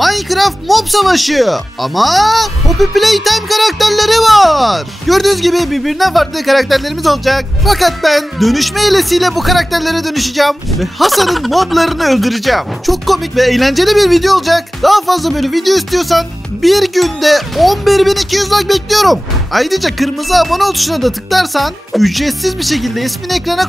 Minecraft Mob Savaşı. Ama Poppy Playtime karakterleri var. Gördüğünüz gibi birbirinden farklı karakterlerimiz olacak. Fakat ben dönüşme hilesiyle bu karakterlere dönüşeceğim. Ve Hasan'ın moblarını öldüreceğim. Çok komik ve eğlenceli bir video olacak. Daha fazla böyle video istiyorsan bir günde 11.200 like bekliyorum. Ayrıca kırmızı abone ol tuşuna da tıklarsan ücretsiz bir şekilde ismini ekrana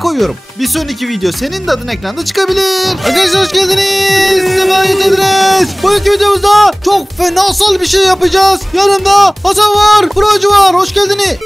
koyuyorum. Bir sonraki video senin de adın ekranda çıkabilir. Arkadaşlar hoş geldiniz. Sefa getirdiniz. Bugünkü videomuzda çok fenasal bir şey yapacağız. Yanımda Hasan var. Procu var. Hoş geldiniz.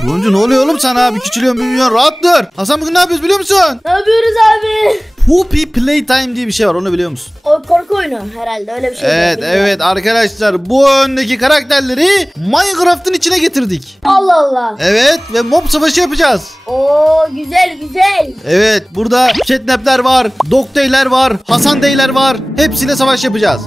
Procu ne oluyor oğlum sana? Bir küçülüyorsun milyon rahat dur. Hasan bugün ne yapıyoruz biliyor musun? Ne yapıyoruz abi? Poppy Playtime diye bir şey var onu biliyor musun? O korku oyunu herhalde öyle bir şey. Evet değil evet arkadaşlar bu öndeki karakterleri Minecraft'ın içine getirdik. Allah Allah. Evet ve mob savaşı yapacağız. Oo güzel güzel. Evet burada Catnap'ler var, Dogday'ler var, Hasan Day'ler var. Hepsiyle savaş yapacağız.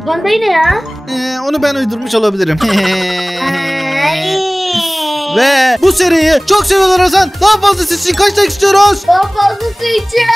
Hakan Bey ne ya? Ee, onu ben uydurmuş olabilirim. Ve bu seriyi çok seviyorlar Hasan. Daha fazlası için kaç like istiyoruz? Daha fazlası için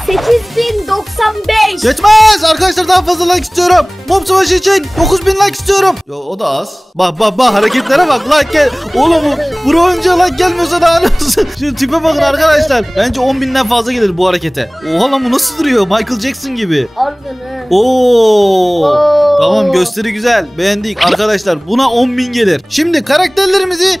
8095. Yetmez arkadaşlar daha fazla like istiyorum. Mob savaşı için 9000 like istiyorum. Yo o da az. Bak bak bak hareketlere bak like gel. Oğlum bu oyuncuya like gelmiyorsa daha nasıl? Şu tipe bakın arkadaşlar. Bence 10.000'den fazla gelir bu harekete. Oha lan bu nasıl duruyor? Michael Jackson gibi. Harbiden ha. Oo. Oo. Tamam gösteri güzel. Beğendik arkadaşlar. Buna 10.000 gelir. Şimdi karakterlerimizi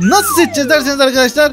nasıl seçeceğiz derseniz arkadaşlar.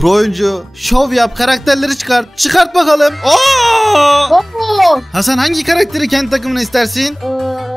Pro oyuncu, şov yap, karakterleri çıkart. Çıkart bakalım. Aa! Oo. Hasan hangi karakteri kendi takımına istersin? Ee,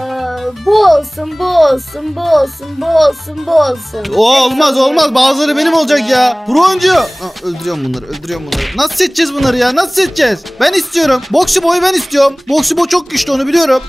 bu olsun bu olsun bu olsun bu olsun bu olsun. O olmaz olmaz bazıları benim olacak ya. Aa, öldürüyorum bunları öldürüyorum bunları. Nasıl seçeceğiz bunları ya nasıl seçeceğiz? Ben istiyorum. Boxy Boy'u ben istiyorum. Boxy Boy çok güçlü onu biliyorum.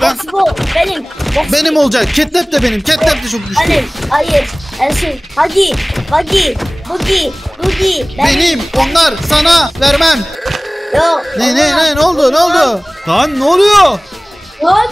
Box bu benim. Box benim olacak. Catnap de benim. Catnap de çok güçlü. Benim. Hayır. Her şey. Hadi. Hadi. Boogie. Boogie. Benim. Onlar sana vermem. Yok. Ne ne ne ne oldu ne oldu? Lan ne oluyor? Lan.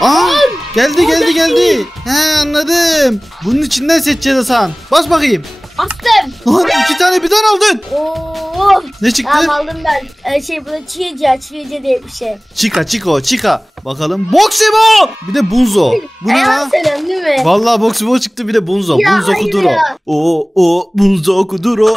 Aa geldi geldi Oradaki. geldi. He anladım. Bunun içinden seçeceğiz Hasan. Bas bakayım. Bastım. Lan iki tane birden aldın. Oo. Ne çıktı? Tamam aldım ben. Ee, şey bu da çiğce, çiğce diye bir şey. Chica Chico Chica. Bakalım. Boxibo. Bir de Bunzo. Bu ne söylüyorum değil mi? Vallahi Boxibo çıktı bir de Bunzo. Ya, Bunzo hayır Kuduro. ya. O o Bunzo Kuduro.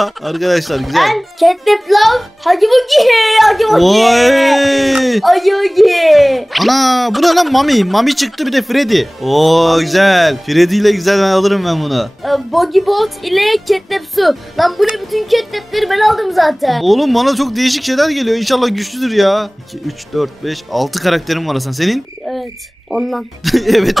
Arkadaşlar güzel. Ben Catnap Love. Hadi Boogie. Hadi Boogie. Vay. Hadi Boogie. Ana bu ne lan Mami? Mami çıktı bir de Freddy. Oo güzel. Freddy ile güzel ben alırım ben bunu. Ee, Boogie Bot ile Catnap Su. Lan bu ne bütün Catnap'leri ben aldım zaten. Oğlum bana çok değişik şeyler geliyor. İnşallah güçlüdür ya. 2, 3, 4, 5, 6 karakterim var Hasan. Senin? Evet. Ondan. evet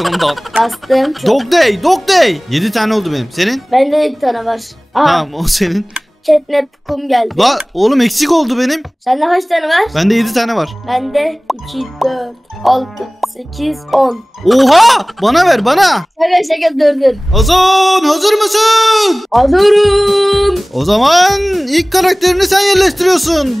ondan. Bastım. Çok. Dog Day, Dog Day. 7 tane oldu benim. Senin? Bende bir tane var. Aha. Tamam o senin. Catnap kum geldi. La oğlum eksik oldu benim. Sende kaç tane var? Bende 7 tane var. Bende 2, 4, 6, 8, 10. Oha! Bana ver bana. Şaka şaka dur dur. Hasan hazır mısın? Hazırım. O zaman ilk karakterini sen yerleştiriyorsun.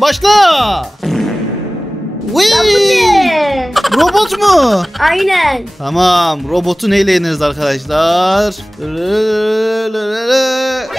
Başla. Whee! Robot mu? Aynen. Tamam. Robotu neyle yeniriz arkadaşlar?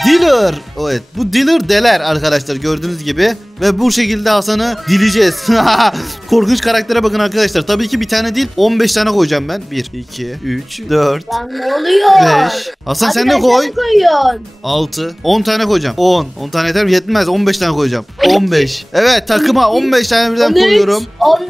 Dealer. Evet. Bu dealer deler arkadaşlar gördüğünüz gibi. Ve bu şekilde Hasan'ı dileyeceğiz. Korkunç karaktere bakın arkadaşlar. Tabii ki bir tane değil 15 tane koyacağım ben. 1, 2, 3, 4, Lan ne oluyor? 5. Hasan sen de koy. koyuyorsun. 6. 10 tane koyacağım. 10. 10 tane yeter mi? Yetmez. 15 tane koyacağım. 15. Evet takıma 15 tane birden 13, koyuyorum. 14,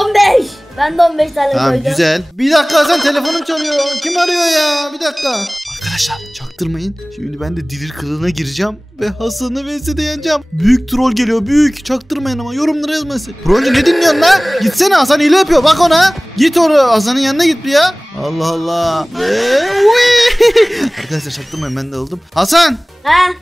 15. Ben de 15 tane Tamam koydum. güzel. Bir dakika Hasan telefonum çalıyor. Kim arıyor ya? Bir dakika. Arkadaşlar çaktırmayın. Şimdi ben de dilir kılığına gireceğim. Ve Hasan'ı VS'de yeneceğim. Büyük troll geliyor büyük. Çaktırmayın ama yorumlara yazmasın. Broncu ne dinliyorsun la? Gitsene Hasan hile yapıyor bak ona. Git oraya Hasan'ın yanına git bir ya. Allah Allah. Arkadaşlar çaktırmayın ben de oldum. Hasan Ha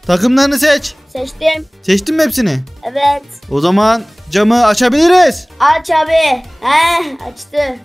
takımlarını seç. seçtim. Seçtin mi hepsini? Evet. O zaman camı açabiliriz. Aç abi. He açtı.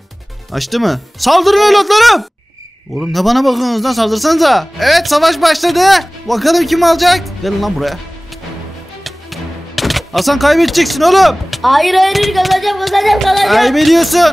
Açtı mı? Saldırın evlatlarım. Oğlum ne bana bakıyorsunuz lan saldırsanıza. Evet savaş başladı. Bakalım kim alacak? Gelin lan buraya. Hasan kaybedeceksin oğlum. Hayır hayır kazanacağım kazanacağım kazanacağım. Kaybediyorsun.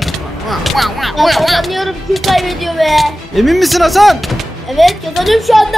Ben kazanıyorum kim kaybediyor be. Emin misin Hasan? Evet kazanıyorum şu anda.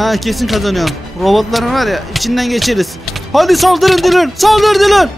Ha kesin kazanıyorsun. Robotların var ya içinden geçeriz. Hadi saldırın Dilin. Saldır Dilin.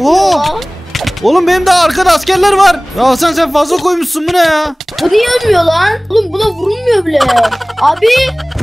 Oha. Oğlum benim daha arkada askerler var. Ya Hasan sen fazla koymuşsun bu ne ya? Bu niye ölmüyor lan? Oğlum buna vurulmuyor bile. Abi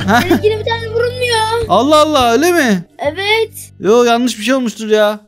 benimkine bir tane vurulmuyor. Allah Allah öyle mi? Evet. Yo yanlış bir şey olmuştur ya.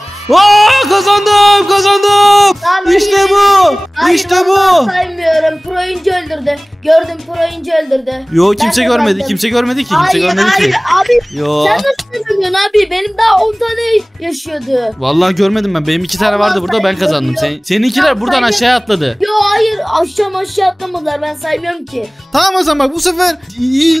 Aa kazandım kazandım. Tamam, İşte bu. Hayır, İşte bu. saymıyorum. Pro öldürdü. Gördüm pro oyuncu öldürdü. Yo Ben kimse görmedi. Kimse görmedi ki. Kimse Hayır görmedi hayır ki. abi Yo. sen nasıl kazanıyorsun abi? Benim daha 10 tane yaşıyordu. Vallahi görmedim ben. Benim iki tane Allah vardı burada ben kazandım. Sen, seninkiler Ya buradan aşağıya atladı. Yo hayır aşağı aşağı atlamadılar ben saymıyorum ki. Tamam o zaman bak bu sefer iyi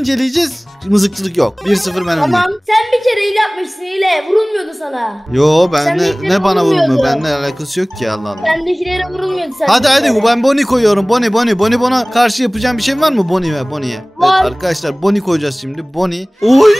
inceleyeceğiz. Mızıkçılık yok. 1-0 ben öndeyim. Tamam sen bir kere hile yapmışsın hile vurulmuyordu sana. Yo ben Sen ne, ne bana vurmuyordu. vurmuyor. Benimle alakası yok ki Allah Allah. Sendekilere vurulmuyordu sen. Hadi hadi ben Bonnie koyuyorum. Bonnie Bonnie. Bonnie bana karşı yapacağım bir şey var mı Bonnie ve Bonnie'ye? Evet Var. arkadaşlar Bonnie koyacağız şimdi. Bonnie. Oy!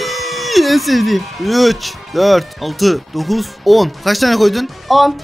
En sevdiğim. 3, 4, 6, 9, 10. Kaç tane koydun? 10.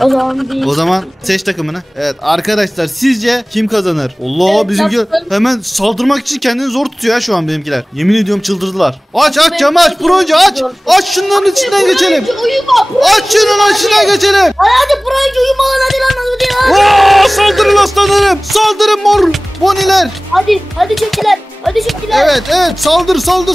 O zaman bir. O zaman seç takımını. Evet arkadaşlar sizce kim kazanır? Allah Evet, bizimki yaptım. hemen saldırmak için kendini zor tutuyor ya şu an benimkiler. Yemin ediyorum çıldırdılar. Aç aç camı aç oyuncu aç. Aç şunların içinden Pro geçelim. Uyuma. Aç şunun içinden geçelim. Hadi oyuncu uyuma lan hadi lan hadi lan. Oo, saldırın aslanlarım. Saldırın mor boniler. Hadi hadi çökkiler. Hadi çökkiler. Evet evet saldır saldır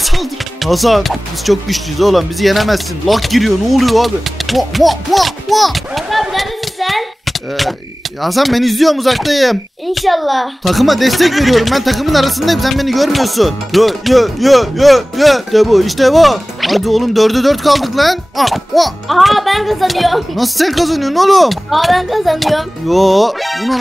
saldır. Hasan biz çok güçlüyüz oğlum bizi yenemezsin. Lak giriyor ne oluyor abi? Mua, mua, mua, mua. Bak abi neredesin sen? Ee, Hasan ben izliyorum uzaktayım. İnşallah. Takıma destek veriyorum. Ben takımın arasındayım. Sen beni görmüyorsun. Yo yo yo yo yo. İşte bu işte bu. Hadi oğlum dörde dört kaldık lan. Ah, ah. Aha ben kazanıyorum. Nasıl sen kazanıyorsun oğlum? Aa ben kazanıyorum. Yo. Bu ne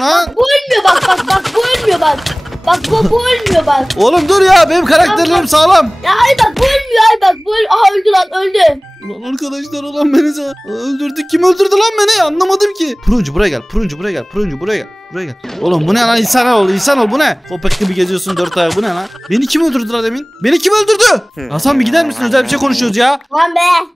lan? Bu ölmüyor bak bak bak bu ölmüyor bak. Bak bu, bu ölmüyor bak. Oğlum dur ya. Benim karakterlerim sağlam. Ya ay bak bu ölmüyor ay bak bu öl Aha öldü lan öldü. Ulan arkadaşlar ulan beni sa- öldürdü. Kim öldürdü lan beni? Anlamadım ki. Pruncu buraya gel. Pruncu buraya gel. Pruncu buraya gel. Buraya gel. Oğlum bu ne lan? İnsan ol. insan ol. Bu ne? Köpek gibi geziyorsun dört ayağı. Bu ne lan? Beni kim öldürdü lan demin? Beni kim öldürdü? Hasan bir gider misin? Özel bir şey konuşuyoruz ya. Lan be.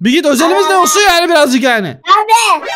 Bir git özelimiz ne olsun yani birazcık yani. Lan be.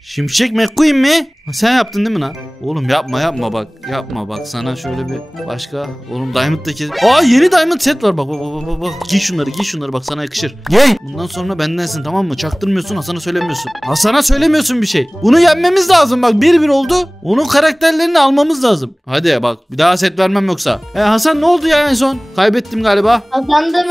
Şimşek McQueen mi? Sen yaptın değil mi lan? Oğlum yapma yapma bak. Yapma bak sana şöyle bir başka. Oğlum Diamond'daki. Aa yeni Diamond set var bak bak bak bak. bak. Giy şunları giy şunları bak sana yakışır. Giy. Bundan sonra bendensin tamam mı? Çaktırmıyorsun Hasan'a söylemiyorsun. Hasan'a söylemiyorsun bir şey. Bunu yenmemiz lazım bak. Bir bir oldu. Onun karakterlerini almamız lazım. Hadi bak bir daha set vermem yoksa. E Hasan ne oldu ya en son? Kaybettim galiba. Kazandım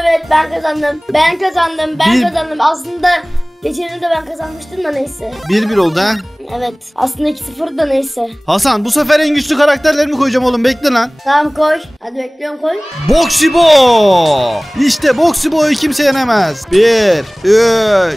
evet ben kazandım. Ben kazandım ben Bir- kazandım. Aslında geçen de ben kazanmıştım da neyse. Bir bir oldu ha. Evet aslında 2-0 da neyse. Hasan bu sefer en güçlü karakterlerimi koyacağım oğlum bekle lan. Tamam koy. Hadi bekliyorum koy. Boxibo! İşte Boxibo'yu kimse yenemez. 1, 3,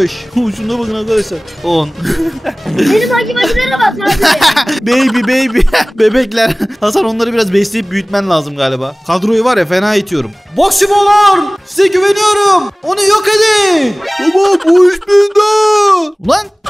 5. Şuna bakın arkadaşlar. 10. Benim hakimacılara bak abi. baby baby. Bebekler. Hasan onları biraz besleyip büyütmen lazım galiba. Kadroyu var ya fena itiyorum. Boxibo'lar! Size güveniyorum. Onu yok edin. Baba bu iş bende.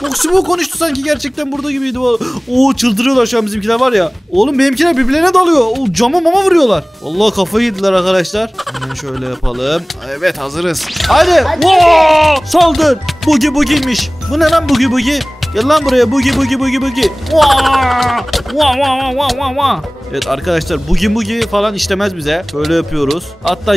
Boxibo konuştu sanki gerçekten burada gibiydi. Oo çıldırıyorlar şu an bizimkiler var ya. Oğlum benimkiler birbirlerine dalıyor. O cama mama vuruyorlar. Vallahi kafayı yediler arkadaşlar. Hemen şöyle yapalım. Evet hazırız. Hadi. Wow! Saldır. Bugi bugiymiş. Bu ne lan bugi bugi? Gel lan buraya bugi bugi bugi bugi. Wow! Wow, wow, wow, wow, wow. Evet arkadaşlar bugi bugi falan işlemez bize. Şöyle yapıyoruz. Hatta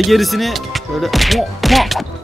gerisini şöyle.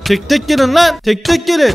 Tek tek gelin lan. Tek tek gelin.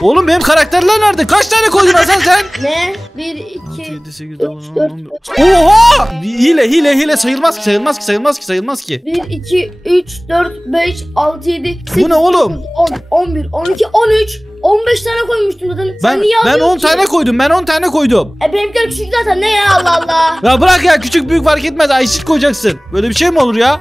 Oğlum benim karakterler nerede? Kaç tane koydun Hasan sen? ne? 1, 2, 7, 8, 3, 9, 10, 4, 11. Oha! Hile hile hile sayılmaz ki sayılmaz ki sayılmaz ki sayılmaz ki. 1, 2, 3, 4, 5, 6, 7, 8, Bu ne oğlum? 10, 11, 12, 13, 15 tane koymuştum zaten. Ben Sen niye ben alıyorsun 10 ki? tane koydum. Ben 10 tane koydum. E benimkiler küçük zaten ne ya Allah Allah. Ya bırak ya küçük büyük fark etmez. Eşit koyacaksın. Böyle bir şey mi olur ya?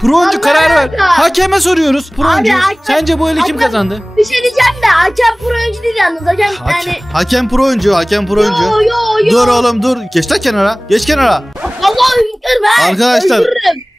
Pro oyuncu Allah karar ver. Allah. Hakeme soruyoruz. Pro oyuncu. Sence bu eli kim kazandı? Bir şey diyeceğim de hakem pro oyuncu değil yalnız. Hakem Hakem, yani. hakem pro oyuncu. Hakem pro oyuncu. Yo yo yo. Dur oğlum dur. Geç lan kenara. Geç kenara. Vallahi ümitlerim ha. Arkadaşlar- Öldürürüm.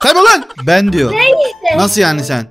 Kaybol lan. Ben diyor. Neyse. Nasıl yani sen?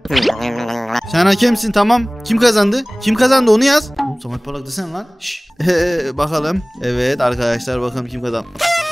Sen hakemsin tamam. Kim kazandı? Kim kazandı onu yaz. Oğlum, Samet Parlak desene lan. Şş. Bakalım. Evet arkadaşlar bakalım kim kazandı.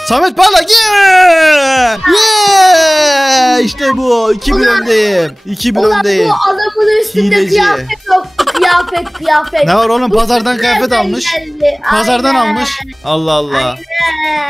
Samet Parlak yeah! Yeah! İşte bu. 2-1 Ulan- öndeyim. 2-1 Ulan öndeyim. bu adamın üstünde Hileci. kıyafet yok. Kıyafet kıyafet. Ne var oğlum pazardan kıyafet almış. geldi? Pazardan Aynen. almış. Allah Allah.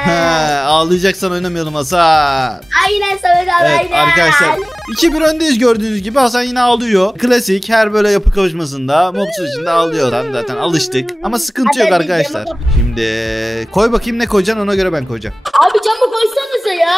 He, ağlayacaksan oynamayalım Hasan. Aynen Samet abi Evet aynen. arkadaşlar 2-1 öndeyiz gördüğünüz gibi Hasan yine ağlıyor. Klasik her böyle yapı kavuşmasında mobsuz içinde ağlıyor lan zaten alıştık. Ama sıkıntı yok Hadi arkadaşlar. camı Şimdi koy bakayım ne koyacaksın ona göre ben koyacağım. Abi camı koysanıza ya.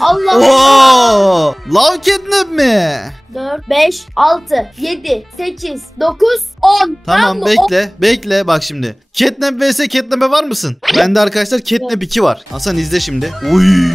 Allah. Oo! Love catnap mi? 4, 5, 6, 7, 8, 9, 10. Tamam bekle bekle bak şimdi. Catnap vs Catnap'e var mısın? Bende arkadaşlar Catnap 2 var. Hasan izle şimdi. Uy!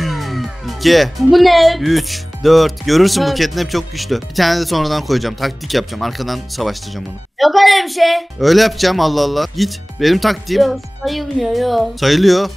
2 O- Bu ne? 3 4 Görürsün bu Dört. Catnap çok güçlü. Bir tane de sonradan koyacağım. Taktik yapacağım. Arkadan savaştıracağım onu. Yok öyle bir şey. Öyle yapacağım Allah Allah. Git. Benim taktiğim Yok sayılmıyor yok. sayılıyor.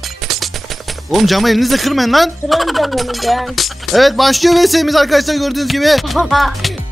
Oğlum camı elinizle kırmayın lan. Kırarım camlarınızı yani. Evet başlıyor VS'miz arkadaşlar gördüğünüz gibi.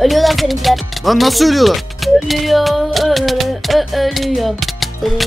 Ölüyorlar seninkiler. Lan nasıl ölüyorlar? Ölüyor, ö- ö- ölüyor.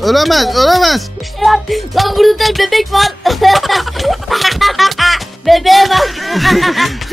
Ölemez, ölemez. Lan burada da bebek var. Bebeğe bak.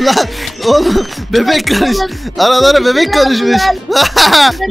Lan oğlum bebek karış. Aralara bebek karışmış.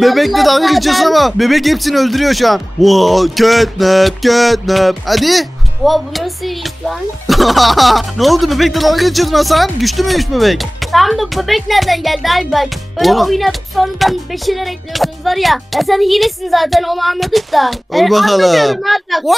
Bebekle dalga geçiyorsun ama bebek hepsini öldürüyor şu an. Wow, catnap, catnap. Hadi. Oha bu nasıl iş lan? ne oldu bebekle dalga geçiyordun Hasan? Güçlü müymüş bebek? Tam da bu bebek nereden geldi abi bak. Böyle Oğlum. oyuna sonradan bir şeyler ekliyorsunuz var ya. Ya sen hilesin zaten onu anladık da. Ol bakalım. Anlamıyorum abi bak. Maç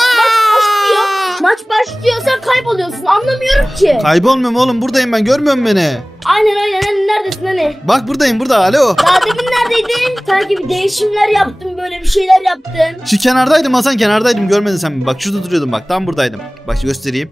başlıyor. Maç başlıyor sen kayboluyorsun. Anlamıyorum ki. Kaybolmuyorum oğlum buradayım ben görmüyor musun beni? aynen aynen hani neredesin hani? Bak buradayım burada alo. Daha demin neredeydin? Sanki bir değişimler yaptın böyle bir şeyler yaptın. Şu kenardaydım Hasan kenardaydım görmedin sen mi? Bak şurada duruyordum bak tam buradaydım. Bak göstereyim.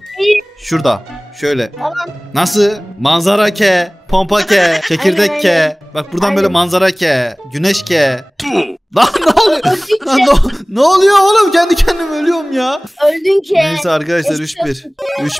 Şurada. Şöyle. Tamam. Nasıl? Manzara ke, pompa ke, çekirdek Aynen, ke. Bak buradan Aynen. böyle manzara ke, güneş ke. Lan ne oluyor? Lan ne, ne oluyor oğlum? Kendi kendime ölüyorum ya. Öldün ki. Neyse arkadaşlar Geçmiş 3-1.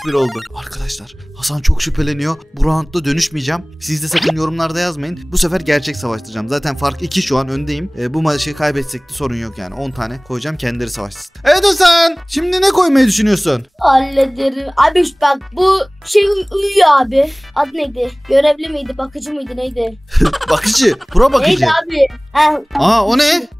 3-1 oldu. Arkadaşlar Hasan çok şüpheleniyor. Bu roundda dönüşmeyeceğim. Siz de sakın yorumlarda yazmayın. Bu sefer gerçek savaştıracağım. Zaten fark 2 şu an öndeyim. Ee, bu maçı kaybetsek de sorun yok yani. 10 tane koyacağım kendileri savaşsın. Evet Hasan. Şimdi ne koymayı düşünüyorsun? Hallederim. Abi bak bu şey uy- uyuyor abi. Adı neydi? Görevli miydi? Bakıcı mıydı? Neydi? Bakıcı. Pro bakıcı. Neydi abi? Ha, Aa o ne?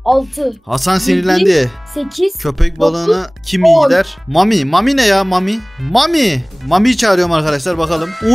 6, Hasan sinirlendi. 8. Köpek balığını kim iyi on. gider? Mami. Mami ne ya Mami? Mami. Mami'yi çağırıyorum arkadaşlar bakalım. Uy!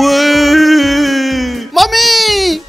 Mami!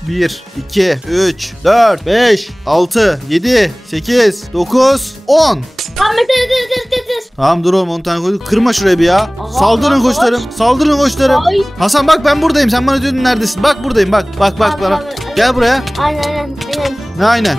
1, 2, 3, 4, 5, 6, 7, 8, 9, 10. Ahmet hadi hadi hadi hadi. Tamam dur oğlum 10 tane koyduk. Kırma şurayı bir ya. Aha, Saldırın aha, koçlarım. Saldırın koçlarım. Ay. Hasan bak ben buradayım. Sen bana diyordun neredesin? Bak buradayım bak. Bak bak Tamam, bana. tamam. Gel buraya. Aynen aynen aynen. Ne aynen.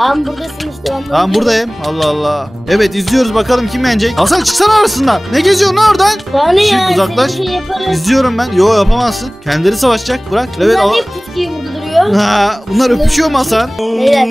Tamam buradasın işte ben. Tamam buradayım. Allah Allah. Evet izliyoruz bakalım kim yenecek. Hasan çıksana arasından. Ne geziyorsun lan oradan? Yani Çık, ya, uzaklaş. Şey yaparız. İzliyorum ben. Yo yapamazsın. Kendileri savaşacak. Bırak. Evet. Bunlar al- niye püsküyü burada duruyor? Ha, bunlar öpüşüyor mu Hasan? Neyler?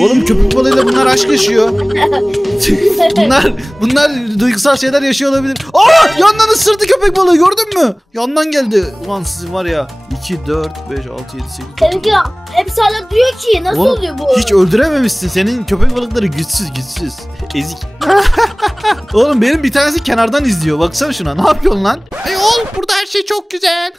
Oğlum köpük balığıyla bunlar aşk yaşıyor. bunlar bunlar duygusal şeyler yaşıyor olabilir. Aa! Yandan ısırdı köpek balığı gördün mü? Yandan geldi. Ulan sizin var ya 2 4 5 6 7 8 Seninki hepsi hala duruyor ki. Nasıl Oğlum, oluyor bu? Hiç öldürememişsin. Senin köpek balıkları güçsüz güçsüz. Ezik. Oğlum benim bir tanesi kenardan izliyor. Baksana şuna. Ne yapıyorsun lan? Ay oğlum burada her şey çok güzel.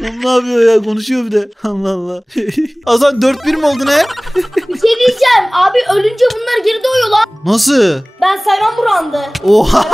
Oğlum ne yapıyor ya? Konuşuyor bir de. Allah Allah. Hasan 4-1 mi oldu ne? Şey diyeceğim. Abi ölünce bunlar geri doğuyor lan. Nasıl? Ben saymam burandı. Oha.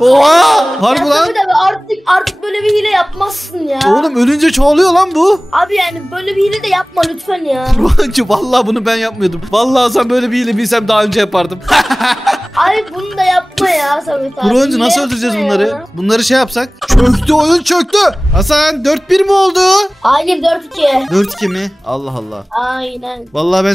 Oha. Harbi Ya lan. tabii tabii artık artık böyle bir hile yapmazsın ya. Oğlum ölünce çoğalıyor lan bu. Abi yani böyle bir hile de yapma lütfen ya. Burhan'cı vallahi bunu ben yapmıyordum. Vallahi Hasan böyle bir hile bilsem daha önce yapardım. Abi bunu da yapma ya Samet abi. Burhan'cı Hile nasıl öldüreceğiz ya. bunları? Bunları şey yapsak. Çöktü oyun çöktü. Hasan 4-1 mi oldu? Hayır 4-2. 4-2 mi? Allah Allah. Aynen. Vallahi ben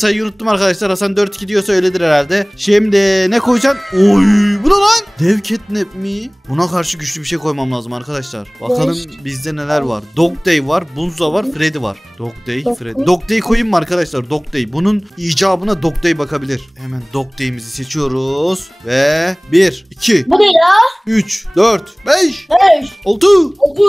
sayıyı unuttum arkadaşlar. Hasan 4-2 diyorsa öyledir herhalde. Şimdi ne koyacaksın? Oy bu ne lan? Dev catnap mi? Buna karşı güçlü bir şey koymam lazım arkadaşlar. Bakalım bizde neler var. Dog Day var, Bunza var, Freddy var. Dog Day, Freddy. Dog Day koyayım mı arkadaşlar? Dog Day. Bunun icabına Dog Day bakabilir. Hemen Dog Day'imizi seçiyoruz. Ve 1, 2, Bu ne ya? 3, 4, 5, 5, 6, 6,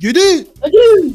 7, 7,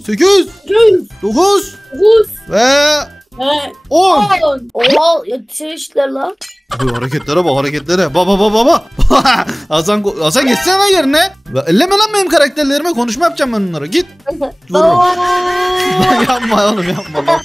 8, 8, 9 9, ve 10. 10. Oha yetişmişler lan. Bu hareketlere bak hareketlere. Baba baba baba. Hasan Hasan geçsene yerine. Elleme lan benim karakterlerime konuşma yapacağım ben onlara. Git. Vururum. Yapma oğlum yapma lan.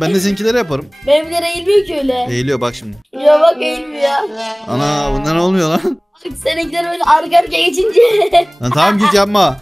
Ben de seninkileri yaparım. Benimkiler eğilmiyor ki öyle. Eğiliyor bak şimdi. Ya bak eğilmiyor. Ana bundan olmuyor lan. Seninkiler öyle arka arkaya geçince. Lan tamam git yapma.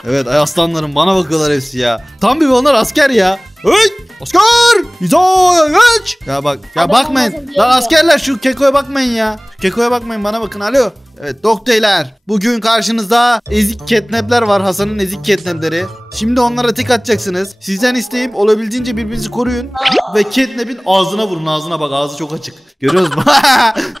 Evet ay aslanlarım bana bakıyorlar hepsi ya. Tam bir onlar asker ya. Hey! Asker! Hizaya geç! Ya bak ya Abi bakmayın. Lan askerler şu kekoya bakmayın ya. Şu kekoya bakmayın bana bakın alo. Evet doktorlar. Bugün karşınızda ezik catnapler var. Hasan'ın ezik catnapleri. Şimdi onlara tek atacaksınız. Sizden isteğim olabildiğince birbirinizi koruyun. Ve catnap'in ağzına vurun. Ağzına bak ağzı çok açık. Görüyoruz mu?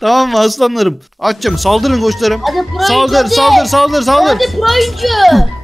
tamam mı aslanlarım? Açacağım. Saldırın koçlarım. Hadi pro Saldır hadi. saldır saldır saldır. Hadi pro oyuncu.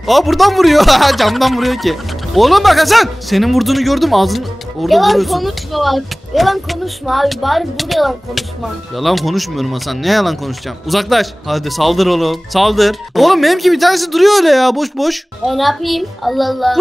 Aa buradan vuruyor. Camdan vuruyor ki. Oğlum bak Hasan. Senin vurduğunu gördüm. Ağzını orada Yalan vuruyorsun. konuşma bak. Yalan konuşma abi. Bari burada yalan konuşma. Yalan konuşmuyorum Hasan. Ne yalan konuşacağım? Uzaklaş. Hadi saldır oğlum. Saldır. Oğlum benimki bir tanesi duruyor öyle ya. Boş boş. E ne yapayım? Allah Allah.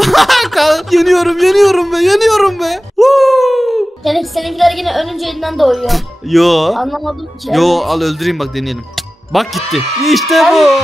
Yeniyorum yeniyorum be. Yeniyorum be. Woo! Senin, seninkiler yine ölünce elinden doğuyor. Yo. Anlamadım ki. Yo al öldüreyim bak deneyelim. Bak gitti. İşte bu.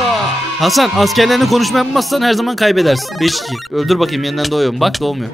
Hasan askerlerine konuşma yapmazsan her zaman kaybedersin. 5-2. Öldür bakayım yeniden doğuyorum. Bak doğmuyor.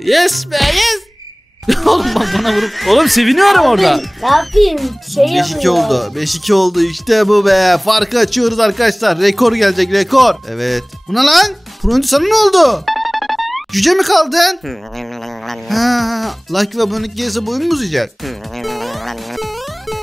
Yes be yes. Oğlum bak bana vurup. Oğlum seviniyorum orada. Ne yapayım? Şey 5-2 yapıyor. oldu. 5-2 oldu. İşte bu be. Farkı açıyoruz arkadaşlar. Rekor gelecek rekor. Evet. Bu ne lan? Turuncu sana ne oldu? Cüce mi kaldın? Ha, like ve abonelik gelirse boyun mu uzayacak?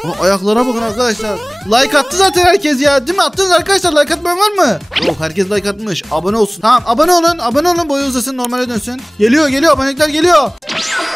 Aa, ayaklara bakın arkadaşlar. Like attı zaten herkes ya. Değil mi? Attınız arkadaşlar. Like atmayan var mı? Yok herkes like atmış. Abone olsun. Tamam abone olun. Abone olun boyu uzasın normale dönsün. Geliyor geliyor abonelikler geliyor.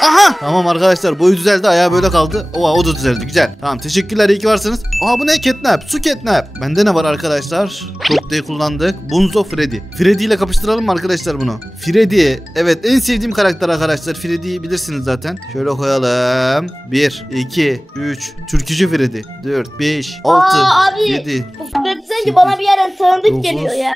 Aha. Tamam arkadaşlar boyu düzeldi ayağı böyle kaldı. Oha o da düzeldi güzel. Tamam teşekkürler iyi ki varsınız. Aa bu ne catnap? Su catnap. Bende ne var arkadaşlar? Noktayı kullandık. Bunzo Freddy. Freddy ile kapıştıralım mı arkadaşlar bunu? Freddy. Evet en sevdiğim karakter arkadaşlar. Freddy'yi bilirsiniz zaten. Şöyle koyalım. 1, 2, 3. Türkücü Freddy. 4, 5, 6, Aa, abi. 7, Bu Fred sanki bana bir yerden tanıdık Dokuz. geliyor ya.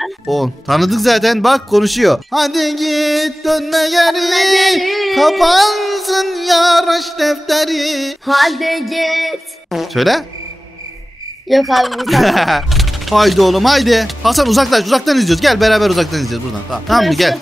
10. Tanıdık zaten bak konuşuyor. Hadi git dönme geri. Kapansın yarış defteri. Hadi git. Söyle. Yok abi bu. haydi oğlum haydi. Hasan uzaklaş uzaktan izliyoruz. Gel beraber uzaktan izleyeceğiz buradan. Tamam, tamam mı gel.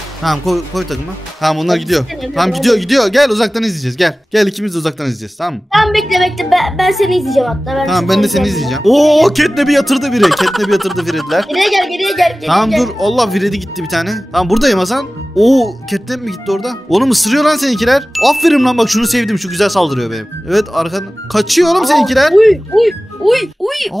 Tamam koy, koy takıma. Tamam onlar gidiyor. Tamam gidiyor gidiyor. Gel uzaktan izleyeceğiz. Gel. Gel ikimiz de uzaktan izleyeceğiz tamam mı? Tamam bekle bekle ben, ben seni izleyeceğim hatta. Ben Tamam ben de seni izleyeceğim. Oo Catnap'i yatırdı biri. Catnap'i yatırdı Fred'ler. Geriye gel geriye gel. Geriye Tamam gel. dur. Allah Freddy gitti bir tane. Tamam buradayım Hasan. Oo Catnap mi gitti orada? Oğlum ısırıyor lan seninkiler. Aferin lan bak şunu sevdim. Şu güzel saldırıyor benim. Evet arkadan. Kaçıyor oğlum Aa, seninkiler. Uy uy uy uy.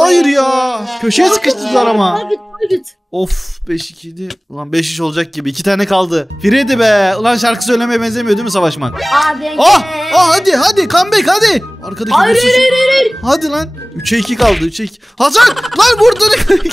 Hayır ya. Köşeye sıkıştılar ama. Hadi hadi. Of 5-2 idi. Ulan 5 iş olacak gibi. 2 tane kaldı. Freddy be. Ulan şarkı söylemeye benzemiyor değil mi savaşmak? Hadi Ah! Ah hadi hadi comeback hadi. Arkadaki Hayır hayır hayır hayır. Hadi lan. 3'e 2 kaldı. 3'e 2. Hasan lan vurdu.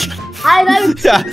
Hayır hayır. ya,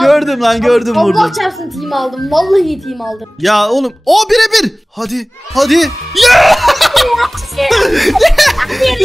gördüm lan gördüm Allah vurdum. çarpsın team aldım. Vallahi team aldım. Ya oğlum o bire bir. Hadi hadi.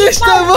İşte bu.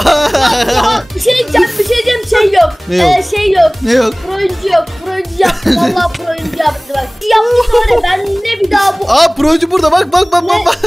bir şey diyeceğim bir şey diyeceğim şey yok. Ne yok? Ee, şey yok. ne yok? Pro oyuncu yok. Pro oyuncu yaptı. Vallahi pro oyuncu yaptı bak. Yaptı var ya ben ne bir daha bu Aa procu burada bak bak bak bak bak.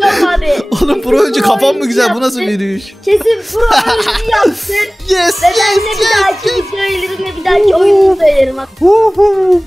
Yok abi. Oğlum Kesin procu kafan mı güzel bu nasıl bir yürüyüş? Kesin pro oyuncu yaptı. Yes Ve yes ben bir yes. dahaki video söylerim ne bir dahaki oyunu söylerim.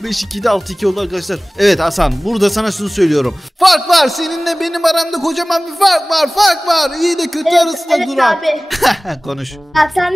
5-2'de 6-2 oldu arkadaşlar. Evet Hasan burada sana şunu söylüyorum. Fark var seninle benim aramda kocaman bir fark var. Fark var. İyi de kötü Evet, arasında evet duran. abi. Konuş.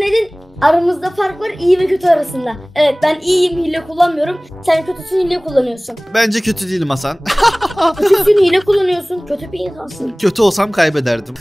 Dedin aramızda fark var iyi ve kötü arasında. Evet ben iyiyim hile kullanmıyorum. Sen kötüsün hile kullanıyorsun. Bence kötü değilim Hasan. Kötüsün hile kullanıyorsun. Kötü bir insansın. kötü olsam kaybederdim.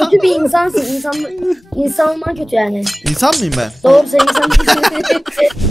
Kötü bir insansın. İnsan, insan olman kötü yani. İnsan mıyım ben? Doğru sen insan.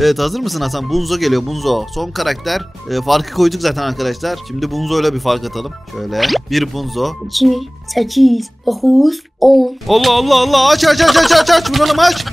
Evet hazır mısın Hasan? Bunzo geliyor Bunzo. Son karakter. Ee, farkı koyduk zaten arkadaşlar. Şimdi Bunzo ile bir fark atalım. Şöyle. Bir Bunzo. 2, 8, 9, 10. Allah Allah Allah aç aç aç aç aç aç vuralım aç.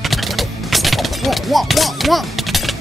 Vah, vah, vah, vah.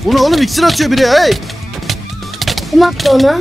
Bu ne oğlum iksir atıyor biri hey. Kim attı onu?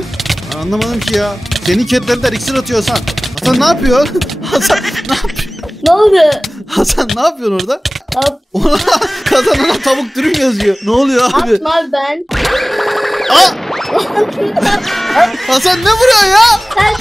Ben Anlamadım ki ya. Senin ketlerden iksir atıyor Hasan. Hasan ne yapıyor? Hasan ne yapıyor? Ne oldu? Hasan ne yapıyorsun orada? At, Ona kazanana tavuk dürüm yazıyor. Ne oluyor abi? atma ben. Aa! Hasan ne vuruyor ya? Sen,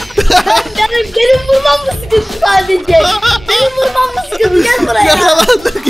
sen benim, benim vurmam mı sıkıntı sadece? Benim vurmam mı sıkıntı? Gel buraya. Yakalandık.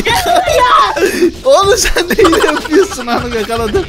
Oğlum sen de hile yapıyorsun onu yakaladım.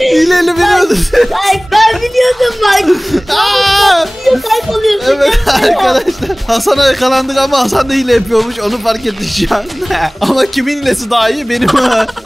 Hileyle beni öldürdün. Bak ben biliyordum bak. Aa! Kayboluyorsun. Evet buraya. arkadaşlar Hasan'a yakalandık ama Hasan da hile yapıyormuş onu fark ettik şu an. ama kimin hilesi daha iyi benim.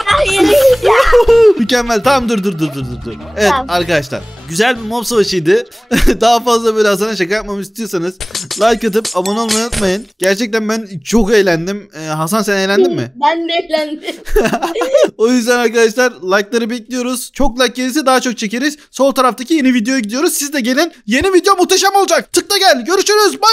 Hayır ya. Mükemmel tamam dur dur dur dur dur, dur. Evet Tamam. Arkadaşlar güzel bir mob savaşıydı. Daha fazla böyle Hasan'a şaka yapmamı istiyorsanız like atıp abone olmayı unutmayın. Gerçekten ben çok eğlendim. Ee, Hasan sen eğlendin mi? Ben de eğlendim. O yüzden arkadaşlar like'ları bekliyoruz. Çok like gelirse daha çok çekeriz. Sol taraftaki yeni videoya gidiyoruz. Siz de gelin. Yeni video muhteşem olacak. Tıkla gel. Görüşürüz. Bay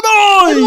bay.